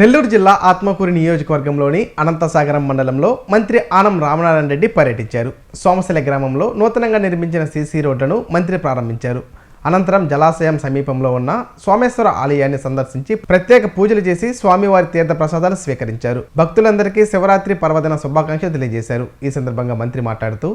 నెల్లూరు జిల్లా ఆత్మకూరు నియోజకవర్గంలోని అనంతసాగరం మండలంలో మంత్రి ఆనం రామనారాయణ రెడ్డి పర్యటించారు. సోమశిల గ్రామంలో నూతనంగా నిర్మించిన సీసీ రోడ్లను మంత్రి ప్రారంభించారు. అనంతరం జలాశయం సమీపంలో ఉన్న సోమేశ్వర ఆలయాన్ని సందర్శించి ప్రత్యేక పూజలు చేసి స్వామివారి తీర్థ ప్రసాదాలు స్వీకరించారు. భక్తులందరికీ శివరాత్రి పర్వదిన శుభాకాంక్షలు తెలియజేశారు. ఈ సందర్భంగా మంత్రి మాట్లాడుతూ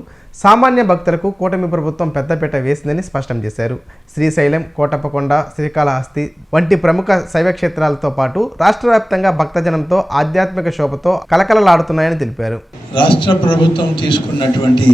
సామాన్య భక్తులకు కూటమి ప్రభుత్వం పెద్దపీట వేసిందని స్పష్టం చేశారు. శ్రీశైలం కోటప్పకొండ శ్రీకాళహస్తి వంటి ప్రముఖ శైవ క్షేత్రాలతో పాటు రాష్ట్ర వ్యాప్తంగా భక్తజనంతో ఆధ్యాత్మిక శోభతో కలకలలాడుతున్నాయని తెలిపారు. రాష్ట్ర ప్రభుత్వం తీసుకున్నటువంటి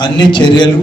అన్ని చర్యలు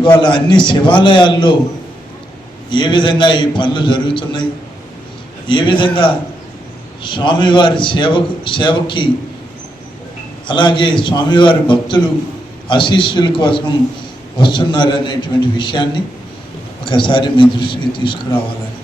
ఇవాళ అన్ని శివాలయాల్లో ఏ విధంగా ఈ పనులు జరుగుతున్నాయి? ఏ విధంగా స్వామివారి సేవకు సేవకి అలాగే స్వామివారి భక్తులు ఆశీస్సుల కోసం వస్తున్నారు అనేటువంటి విషయాన్ని ఒకసారి మీ దృష్టికి తీసుకురావాలని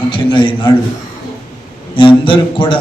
ముఖ్యంగా ఈనాడు మీ అందరికి కూడా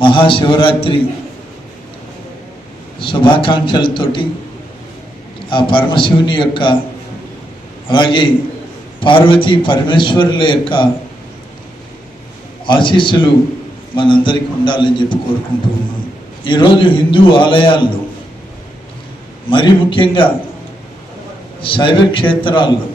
మహాశివరాత్రి శుభాకాంక్షలతోటి ఆ పరమశివుని యొక్క అలాగే పార్వతీ పరమేశ్వరుల యొక్క ఆశీస్సులు మనందరికీ ఉండాలని చెప్పి కోరుకుంటూ ఉన్నాం. ఈరోజు హిందూ ఆలయాల్లో మరి ముఖ్యంగా శైవ క్షేత్రాల్లో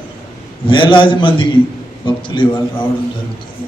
వేలాది మందికి భక్తులు ఇవాళ రావడం జరుగుతుంది.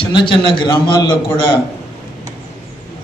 చిన్న చిన్న గ్రామాల్లో కూడా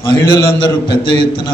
మహిళలందరూ పెద్ద ఎత్తున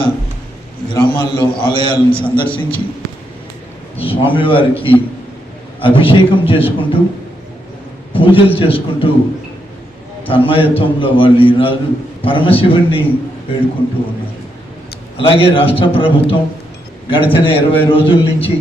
గ్రామాల్లో ఆలయాలను సందర్శించి స్వామివారికి అభిషేకం చేసుకుంటూ పూజలు చేసుకుంటూ తన్మయత్వంలో వాళ్ళు ఈరోజు పరమశివుణ్ణి వేడుకుంటూ ఉన్నారు. అలాగే రాష్ట్ర ప్రభుత్వం గడిచిన ఇరవై రోజుల నుంచి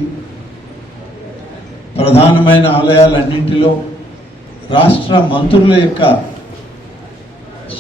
ప్రధానమైన ఆలయాలన్నింటిలో రాష్ట్ర మంత్రుల యొక్క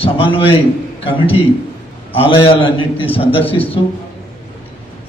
సమన్వయ కమిటీ ఆలయాలన్నింటినీ సందర్శిస్తూ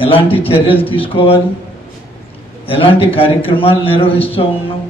ఎలాంటి చర్యలు తీసుకోవాలి? ఎలాంటి కార్యక్రమాలు నిర్వహిస్తూ ఉన్నాం?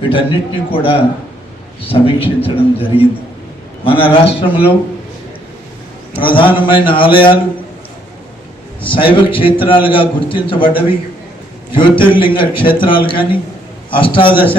వీటన్నిటినీ కూడా సమీక్షించడం జరిగింది. మన రాష్ట్రంలో ప్రధానమైన ఆలయాలు శైవ క్షేత్రాలుగా గుర్తించబడ్డవి జ్యోతిర్లింగ క్షేత్రాలు కానీ అష్టాదశ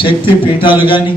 శక్తి పీఠాలు కానీ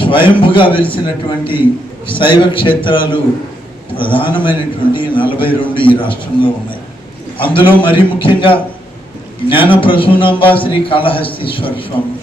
స్వయంభుగా వెలిసినటువంటి శైవ క్షేత్రాలు ప్రధానమైనటువంటి నలభై రెండు ఈ రాష్ట్రంలో ఉన్నాయి. అందులో మరీ ముఖ్యంగా జ్ఞాన ప్రసూనాంబ శ్రీ కాళహస్తీశ్వర స్వామి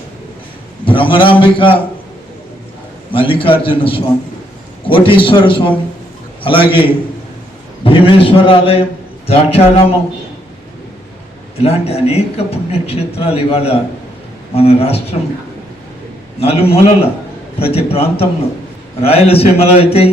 భ్రమరాంబిక మల్లికార్జున స్వామి కోటీశ్వర స్వామి అలాగే భీమేశ్వర ఆలయం ద్రాక్షారామం ఇలాంటి అనేక పుణ్యక్షేత్రాలు ఇవాళ మన రాష్ట్రం నలుమూలల ప్రతి ప్రాంతంలో. రాయలసీమలో అయితే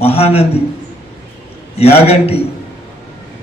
మహానంది యాగంటి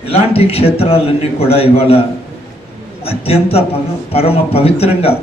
ఇలాంటి క్షేత్రాలన్నీ కూడా ఇవాళ అత్యంత పర- పరమ పవిత్రంగా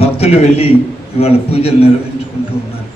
భక్తులు వెళ్ళి ఇవాళ పూజలు నిర్వహించుకుంటూ ఉన్నారు.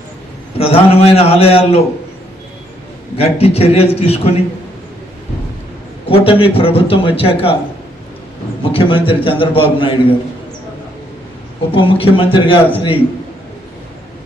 ప్రధానమైన ఆలయాల్లో గట్టి చర్యలు తీసుకొని కూటమి ప్రభుత్వం వచ్చాక ముఖ్యమంత్రి చంద్రబాబు నాయుడు గారు ఉప ముఖ్యమంత్రిగా శ్రీ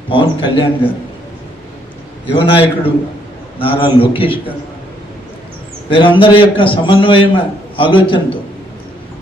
పవన్ కళ్యాణ్ గారు యువనాయకుడు నారా లోకేష్ గారు వీరందరి యొక్క సమన్వయం ఆలోచనతో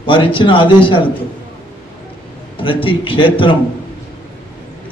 వారు ఇచ్చిన ఆదేశాలతో ప్రతి క్షేత్రం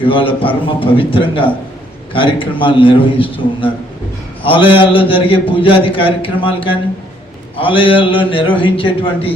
ఇవాళ పరమ పవిత్రంగా కార్యక్రమాలు నిర్వహిస్తూ ఉన్నారు. ఆలయాల్లో జరిగే పూజాది కార్యక్రమాలు కానీ ఆలయాల్లో నిర్వహించేటువంటి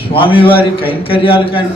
స్వామివారి కైంకర్యాలు కానీ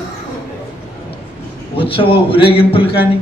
ఉత్సవ ఊరేగింపులు కానీ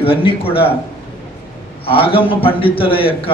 ఇవన్నీ కూడా ఆగమ పండితుల యొక్క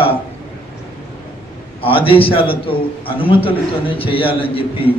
ఆదేశాలతో అనుమతులతోనే చేయాలని చెప్పి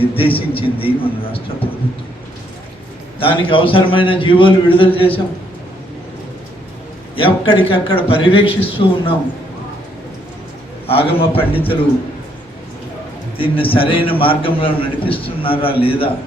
నిర్దేశించింది మన రాష్ట్ర ప్రభుత్వం. దానికి అవసరమైన జీవోలు విడుదల చేశాం. ఎక్కడికక్కడ పర్యవేక్షిస్తూ ఉన్నాం. ఆగమ పండితులు దీన్ని సరైన మార్గంలో నడిపిస్తున్నారా లేదా?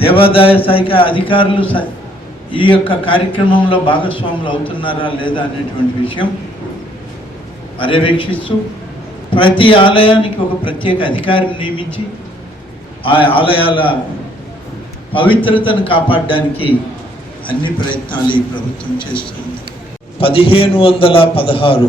దేవాదాయ శాఖ అధికారులు స- ఈ యొక్క కార్యక్రమంలో భాగస్వాములు అవుతున్నారా లేదా అనేటువంటి విషయం పర్యవేక్షిస్తూ ప్రతి ఆలయానికి ఒక ప్రత్యేక అధికారిని నియమించి ఆ ఆలయాల పవిత్రతను కాపాడడానికి అన్ని ప్రయత్నాలు ఈ ప్రభుత్వం చేస్తుంది. పదిహేను వందల పదహారు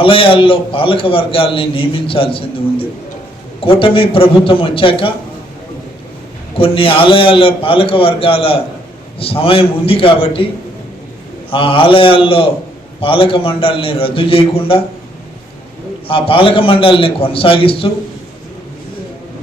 ఆలయాల్లో పాలక వర్గాల్ని నియమించాల్సింది ఉంది. కూటమి ప్రభుత్వం వచ్చాక కొన్ని ఆలయాల పాలక వర్గాల సమయం ఉంది కాబట్టి ఆ ఆలయాల్లో పాలక మండలిని రద్దు చేయకుండా ఆ పాలక మండలిని కొనసాగిస్తూ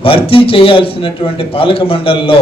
భర్తీ చేయాల్సినటువంటి పాలక మండలిలో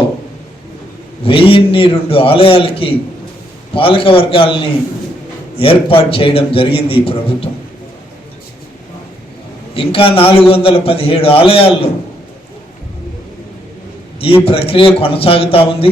వెయ్యిన్ని రెండు ఆలయాలకి పాలక వర్గాల్ని ఏర్పాటు చేయడం జరిగింది ఈ ప్రభుత్వం. ఇంకా నాలుగు వందల పదిహేడు ఆలయాల్లో ఈ ప్రక్రియ కొనసాగుతూ ఉంది.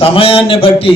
సమయాన్ని బట్టి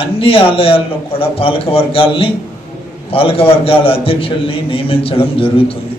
అన్ని ఆలయాల్లో కూడా పాలక వర్గాల్ని పాలక వర్గాల అధ్యక్షుల్ని నియమించడం జరుగుతుంది.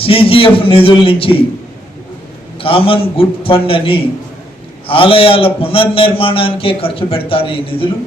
సిజిఎఫ్ నిధుల నుంచి కామన్ గుడ్ ఫండ్ అని ఆలయాల పునర్నిర్మాణానికే ఖర్చు పెడతారు ఈ నిధులు.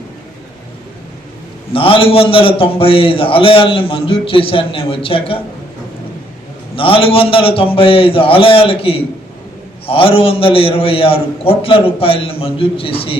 నాలుగు వందల తొంభై ఐదు ఆలయాలను మంజూరు చేశాను నేను వచ్చాక. నాలుగు వందల తొంభై ఐదు ఆలయాలకి ఆరు వందల ఇరవై ఆరు కోట్ల రూపాయలను మంజూరు చేసి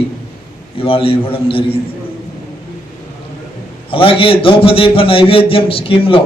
ఇవాళ ఇవ్వడం జరిగింది. అలాగే దోపదీప నైవేద్యం స్కీమ్లో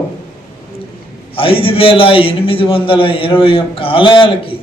ఐదు వేల ఎనిమిది వందల ఇరవై ఒక్క ఆలయాలకి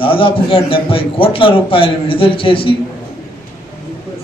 దాదాపుగా డెబ్బై కోట్ల రూపాయలు విడుదల చేసి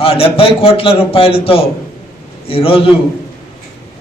ఆ డెబ్బై కోట్ల రూపాయలతో ఈరోజు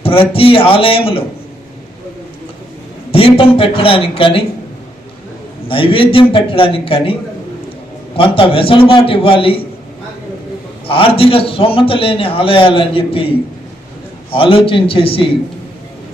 ప్రతి ఆలయంలో దీపం పెట్టడానికి కానీ నైవేద్యం పెట్టడానికి కానీ కొంత వెసులుబాటు ఇవ్వాలి. ఆర్థిక స్తోమత లేని ఆలయాలు అని చెప్పి ఆలోచన చేసి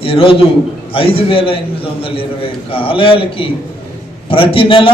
ఈరోజు ఐదు వేల ఎనిమిది వందల ఇరవై ఒక్క ఆలయాలకి ప్రతి నెల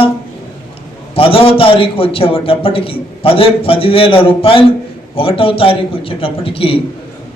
పదవ తారీఖు వచ్చేటప్పటికి పదే పదివేల రూపాయలు ఒకటవ తారీఖు వచ్చేటప్పటికి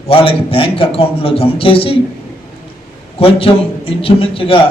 వాళ్ళకి బ్యాంక్ అకౌంట్లో జమ చేసి కొంచెం ఇంచుమించుగా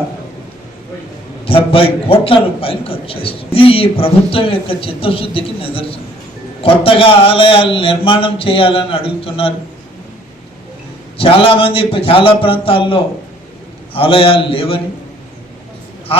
డెబ్బై కోట్ల రూపాయలు ఖర్చు చేస్తుంది. ఇది ఈ ప్రభుత్వం యొక్క చిత్తశుద్ధికి నిదర్శనం. కొత్తగా ఆలయాలు నిర్మాణం చేయాలని అడుగుతున్నారు. చాలామంది చాలా ప్రాంతాల్లో ఆలయాలు లేవని.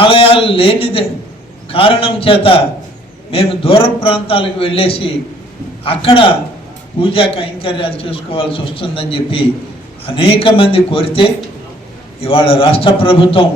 ఆలయాలు లేనిదే కారణం చేత మేము దూర ప్రాంతాలకు వెళ్ళేసి అక్కడ పూజా కైంకర్యాలు చేసుకోవాల్సి వస్తుందని చెప్పి అనేక మంది కోరితే ఇవాళ రాష్ట్ర ప్రభుత్వం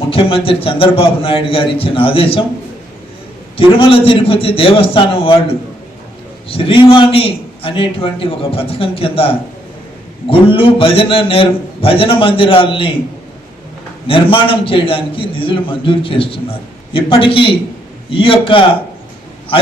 ముఖ్యమంత్రి చంద్రబాబు నాయుడు గారు ఇచ్చిన ఆదేశం తిరుమల తిరుపతి దేవస్థానం వాళ్ళు శ్రీవాణి అనేటువంటి ఒక పథకం కింద గుళ్ళు భజన నిర్ భజన మందిరాలని నిర్మాణం చేయడానికి నిధులు మంజూరు చేస్తున్నారు. ఇప్పటికీ ఈ యొక్క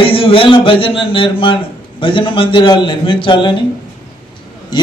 ఐదు వేల భజన నిర్మాణ భజన మందిరాలు నిర్మించాలని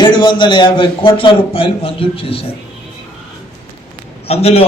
ఏడు వందల యాభై కోట్ల రూపాయలు మంజూరు చేశారు. అందులో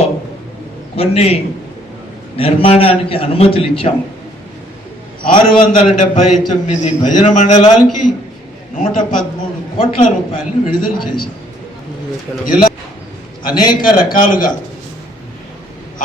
కొన్ని నిర్మాణానికి అనుమతులు ఇచ్చాము. ఆరు వందల డెబ్బై తొమ్మిది భజన మండలాలకి నూట పదమూడు కోట్ల రూపాయలను విడుదల చేశాం. ఇలా అనేక రకాలుగా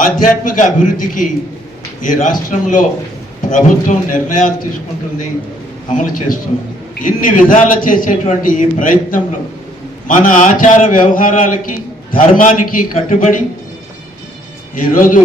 ఆధ్యాత్మిక అభివృద్ధికి ఈ రాష్ట్రంలో ప్రభుత్వం నిర్ణయాలు తీసుకుంటుంది అమలు చేస్తుంది. ఇన్ని విధాలు చేసేటువంటి ఈ ప్రయత్నంలో మన ఆచార వ్యవహారాలకి ధర్మానికి కట్టుబడి ఈరోజు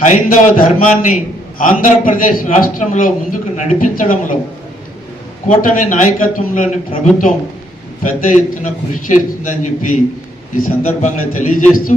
హైందవ ధర్మాన్ని ఆంధ్రప్రదేశ్ రాష్ట్రంలో ముందుకు నడిపించడంలో కూటమి నాయకత్వంలోని ప్రభుత్వం పెద్ద ఎత్తున కృషి చేస్తుందని చెప్పి ఈ సందర్భంగా తెలియజేస్తూ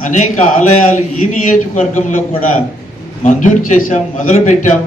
అనేక ఆలయాలు ఈ నియోజకవర్గంలో కూడా మంజూరు చేశాం మొదలుపెట్టాం.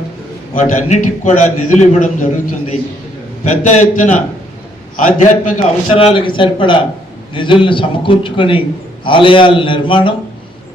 వాటన్నిటికి కూడా నిధులు ఇవ్వడం జరుగుతుంది. పెద్ద ఎత్తున ఆధ్యాత్మిక అవసరాలకు సరిపడా నిధులను సమకూర్చుకొని ఆలయాల నిర్మాణం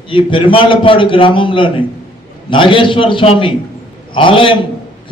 ఈ పెరుమాళ్ళపాడు గ్రామంలోని నాగేశ్వర స్వామి ఆలయం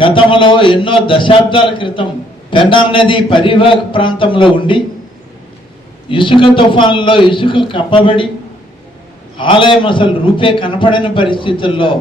గతంలో ఎన్నో దశాబ్దాల క్రితం పెన్నా నది పరివాహక ప్రాంతంలో ఉండి ఇసుక తుఫాన్లో ఇసుక కప్పబడి ఆలయం అసలు రూపే కనపడని పరిస్థితుల్లో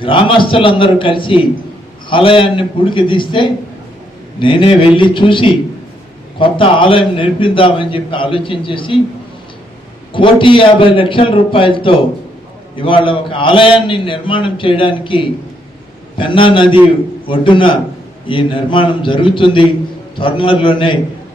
గ్రామస్తులందరూ కలిసి ఆలయాన్ని పుడికి తీస్తే నేనే వెళ్ళి చూసి కొత్త ఆలయం నిర్మిద్దామని చెప్పి ఆలోచన చేసి కోటి యాభై లక్షల రూపాయలతో ఇవాళ ఒక ఆలయాన్ని నిర్మాణం చేయడానికి పెన్నా నది ఒడ్డున ఈ నిర్మాణం జరుగుతుంది. త్వరలోనే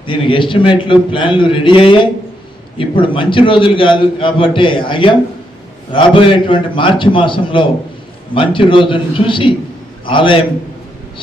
దీనికి ఎస్టిమేట్లు ప్లాన్లు రెడీ అయ్యాయి. ఇప్పుడు మంచి రోజులు కాదు కాబట్టి ఆగాం. రాబోయేటువంటి మార్చి మాసంలో మంచి రోజును చూసి ఆలయం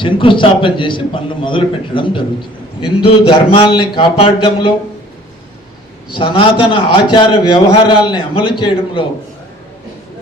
శంకుస్థాపన చేసి పనులు మొదలు పెట్టడం జరుగుతుంది. హిందూ ధర్మాల్ని కాపాడడంలో సనాతన ఆచార వ్యవహారాలని అమలు చేయడంలో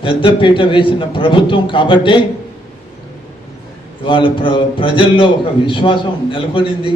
పెద్దపీట వేసిన ప్రభుత్వం కాబట్టే ఇవాళ ప్ర ప్రజల్లో ఒక విశ్వాసం నెలకొనింది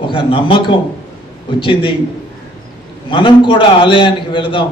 ఒక నమ్మకం వచ్చింది. మనం కూడా ఆలయానికి వెళదాం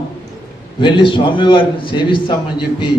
వెళ్ళి స్వామివారిని సేవిస్తామని చెప్పి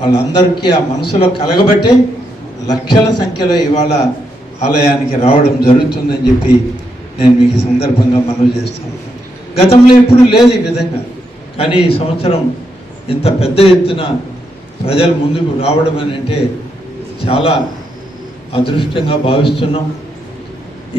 వాళ్ళందరికీ ఆ మనసులో కలగబట్టే లక్షల సంఖ్యలో ఇవాళ ఆలయానికి రావడం జరుగుతుందని చెప్పి నేను మీకు సందర్భంగా మనవి చేస్తాను. గతంలో ఎప్పుడు లేదు ఈ విధంగా. కానీ ఈ సంవత్సరం ఇంత పెద్ద ఎత్తున ప్రజలు ముందుకు రావడం అని అంటే చాలా అదృష్టంగా భావిస్తున్నాం.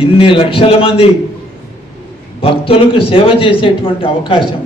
ఇన్ని లక్షల మంది భక్తులకు సేవ చేసేటువంటి అవకాశం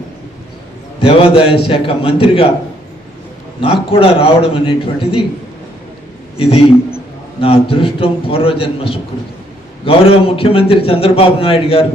దేవాదాయ శాఖ మంత్రిగా నాకు కూడా రావడం అనేటువంటిది ఇది నా అదృష్టం పూర్వజన్మ సుకృతి. గౌరవ ముఖ్యమంత్రి చంద్రబాబు నాయుడు గారు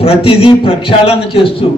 ప్రతిదీ ప్రక్షాళన చేస్తూ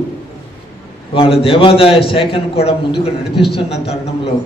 వాళ్ళ దేవాదాయ శాఖను కూడా ముందుకు నడిపిస్తున్న తరుణంలో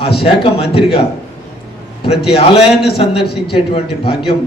ఆ శాఖ మంత్రిగా ప్రతి ఆలయాన్ని సందర్శించేటువంటి భాగ్యం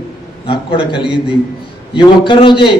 నాకు కూడా కలిగింది. ఈ ఒక్కరోజే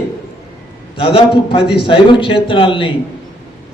దాదాపు పది శైవ క్షేత్రాలని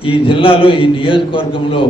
ఈ జిల్లాలో ఈ నియోజకవర్గంలో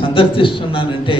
సందర్శిస్తున్నానంటే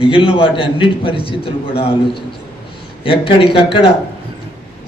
మిగిలిన వాటి అన్నిటి పరిస్థితులు కూడా ఆలోచించాలి. ఎక్కడికక్కడ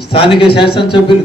స్థానిక శాసనసభ్యులు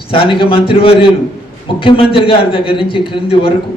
స్థానిక మంత్రివర్యులు ముఖ్యమంత్రి గారి దగ్గర నుంచి క్రింది వరకు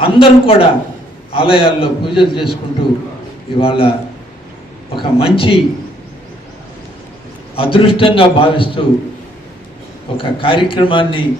అందరూ కూడా ఆలయాల్లో పూజలు చేసుకుంటూ ఇవాళ ఒక మంచి అదృష్టంగా భావిస్తూ ఒక కార్యక్రమాన్ని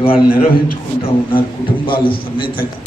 ఇవాళ నిర్వహించుకుంటూ ఉన్నారు కుటుంబాల సమేతంగా.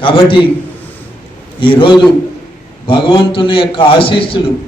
కాబట్టి ఈరోజు భగవంతుని యొక్క ఆశీస్సులు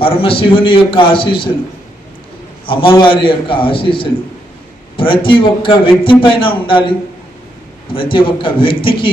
పరమశివుని యొక్క ఆశీస్సులు అమ్మవారి యొక్క ఆశీస్సులు. ప్రతి ఒక్క వ్యక్తి పైన ఉండాలి. ప్రతి ఒక్క వ్యక్తికి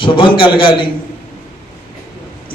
శుభం కలగాలి.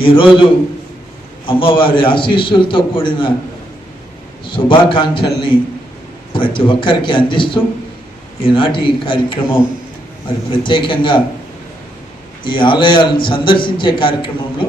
ఈరోజు అమ్మవారి ఆశీస్సులతో కూడిన శుభాకాంక్షల్ని ప్రతి ఒక్కరికి అందిస్తూ ఈనాటి కార్యక్రమం మరి ప్రత్యేకంగా ఈ ఆలయాలను సందర్శించే కార్యక్రమంలో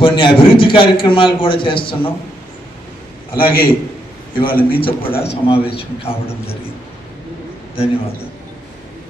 కొన్ని అభివృద్ధి కార్యక్రమాలు కూడా చేస్తున్నాం. అలాగే ఇవాళ మీతో కూడా సమావేశం కావడం జరిగింది. ధన్యవాదాలు.